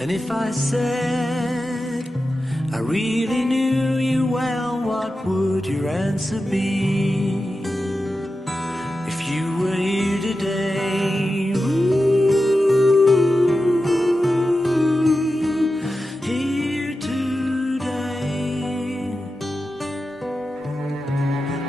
And if I said I really knew you well, what would your answer be? If you were here today, ooh, here today.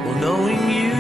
Well, knowing you,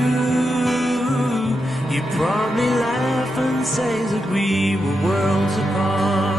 you'd probably laugh and say that we were worlds apart.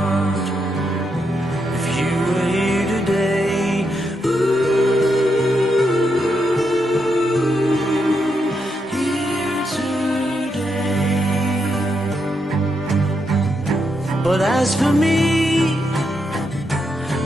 But as for me,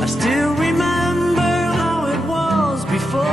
I still remember how it was before.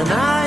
And I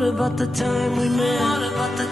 what about the time we met?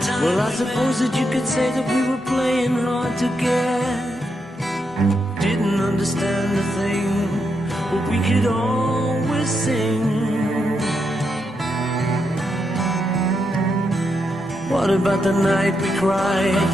Time well, I suppose that you could say that we were playing hard to get didn't understand a thing, but we could always sing. What about the night we cried?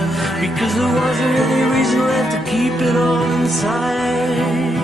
Because there wasn't any reason left to keep it all inside.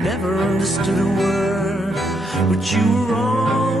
Never understood a word, but you were always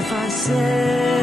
if I say